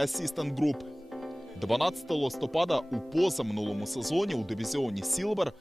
Assistant Group. 12 листопада у позаминулому сезоні у дивізіоні Сілвер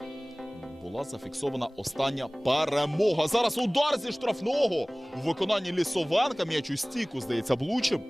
була зафіксована остання перемога. Зараз удар зі штрафного у виконанні Лісовенка. М'яч у стійку, здається, влучив.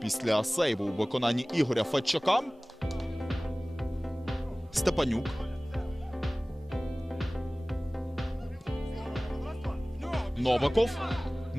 Після сейву у виконанні Ігоря Федчака. Степанюк. Новиков.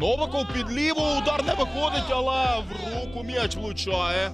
Новиков під ліву. Удар не виходить, але в руку м'яч влучає.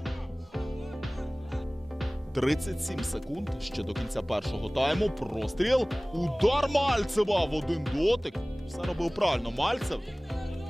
37 секунд ще до кінця першого тайму. Простріл. Удар Мальцева в один дотик. Все робив правильно. Мальцев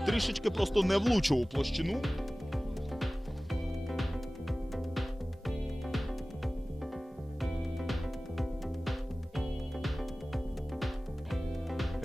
трішечки просто не влучив у площину.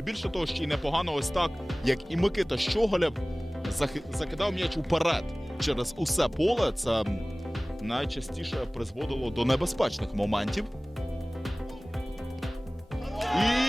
Більше того, ще й непогано ось так, як і Микита Щоголєв закидав м'яч уперед через усе поле. Це найчастіше призводило до небезпечних моментів.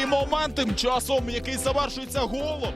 І момент тим часом, який завершується голом.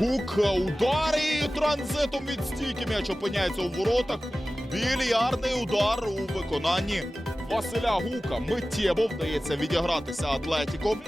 Гук, удар і транзитом від стійки м'яч опиняється у воротах. Більярдний удар у виконанні Василя Гука. Миттєво вдається відігратися Атлетіком.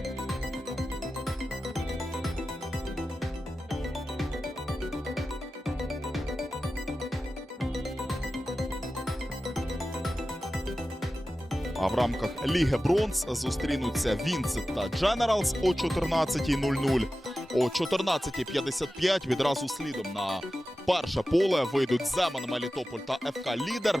А в рамках Ліги Бронз зустрінуться Вінцет та Дженералс о 14.00. О 14.55 відразу слідом на перше поле вийдуть Земан, Мелітополь та ФК Лідер.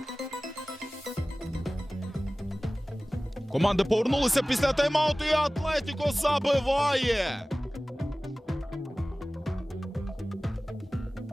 Команди повернулися після тайм-ауту і Атлетіко забиває.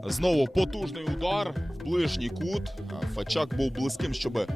Знову потужний удар в ближній кут. Фачак був близьким, щоби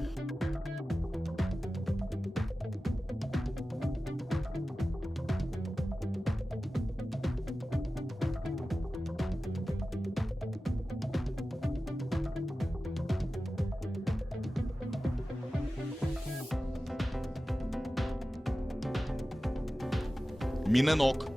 Міненок.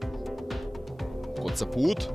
Коцепут.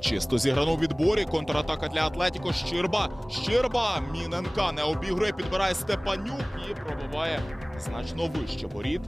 Чисто зіграно у відборі. Контратака для Атлетіко. Щирба. Щирба. Міненка не обігрує, підбирає Степанюк і пробиває значно вище воріт.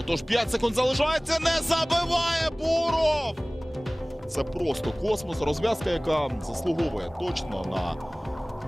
Отож 5 секунд залишається. Не забиває Буров! Це просто космос. Розв'язка, яка заслуговує точно на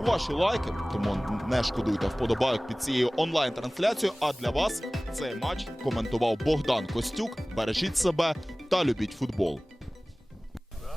ваші лайки. Тому не шкодуйте вподобайок під цією онлайн-трансляцією. А для вас цей матч коментував Богдан Костюк. Бережіть себе та любіть футбол.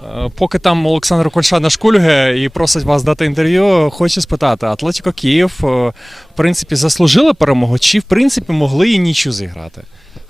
Е, Поки там Олександр Кольша нашкульгає і просить вас дати інтерв'ю, хочу спитати: Атлетіко Київ, е, в принципі, заслужили перемогу, чи в принципі могли і нічу зіграти?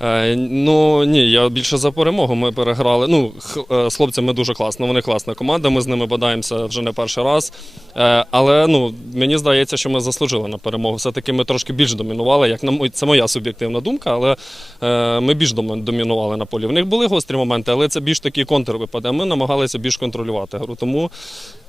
Е, ну ні, я більше за перемогу. Ми переграли. Ну, е, з хлопцями дуже класно. Вони класна команда. Ми з ними бодаємося вже не перший раз. Е, але ну мені здається, що ми заслужили на перемогу. Все-таки ми трошки більш домінували. Як на це моя суб'єктивна думка, але е, ми більш домінували на полі. В них були гострі моменти, але це більш такі контрвипади. А ми намагалися більш контролювати гру. Тому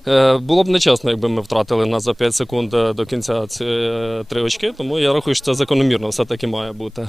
е, було б нечесно, якби ми втратили на за 5 секунд е, до кінця ці е, три очки. Тому я рахую, що це закономірно, все таки має бути.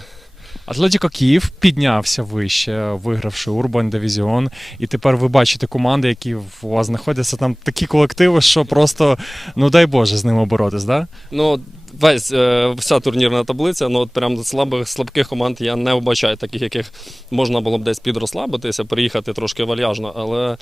Атлетіко Київ піднявся вище, вигравши Урбан Дивізіон. І тепер ви бачите команди, які у вас знаходяться там такі колективи, що просто, ну дай Боже, з ними боротись, да? Ну, весь е, вся турнірна таблиця, ну от прям слабих слабких команд я не вбачаю, таких, яких можна було б десь підрослабитися, приїхати трошки вальяжно. Але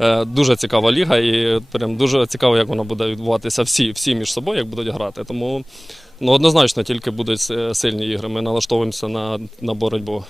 е, дуже цікава ліга, і прям дуже цікаво, як вона буде відбуватися всі, всі між собою, як будуть грати. Тому ну, однозначно тільки будуть е, сильні ігри. Ми налаштовуємося на, на боротьбу.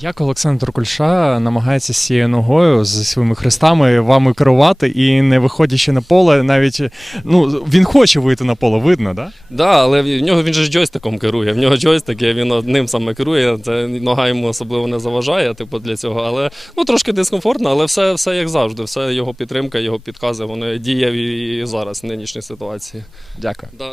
Як Олександр Кульша намагається з цією ногою, зі своїми хрестами вами керувати і не виходячи на поле, навіть ну він хоче вийти на поле, видно, да? Да, але в нього він же джойстиком керує. В нього джойстик, і він одним саме керує. Це нога йому особливо не заважає, типу, для цього. Але ну трошки дискомфортно, але все, все як завжди. Все його підтримка, його підкази, воно діє і зараз в нинішній ситуації. Дякую. Да,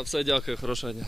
все, дякую, хорошого дня.